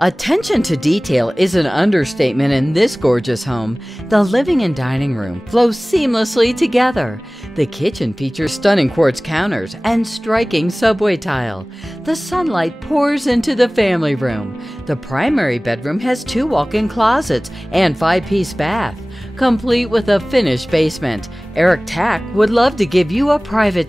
Attention to detail is an understatement in this gorgeous home. The living and dining room flow seamlessly together. The kitchen features stunning quartz counters and striking subway tile. The sunlight pours into the family room. The primary bedroom has two walk-in closets and five-piece bath, complete with a finished basement. Eric Tack would love to give you a private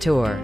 tour.